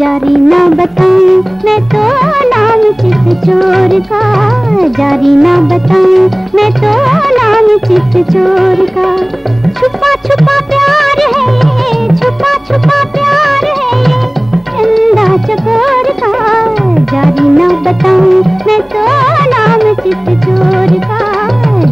जारी ना बताऊँ, मैं तो नाम चित चोर का। जारी ना बताऊँ, मैं तो नाम चित चोर का। छुपा छुपा प्यार है, छुपा छुपा प्यार है, चंदा चकोर का। जारी ना बताऊँ, मैं तो नाम चित चोर का।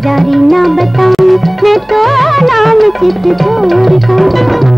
जारी ना बताऊँ, मैं तो नाम चित चोर का।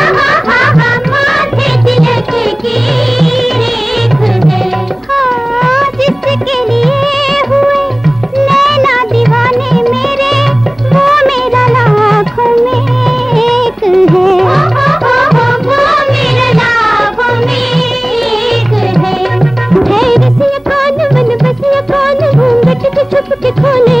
खोले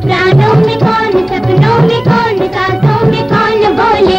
प्राणों में कौन सपनों में कौन सांसों में कौन बोले?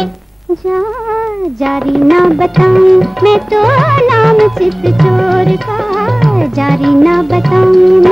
जा जारी ना बताऊँ मैं तो नाम चित चोर का जारी ना बताऊँ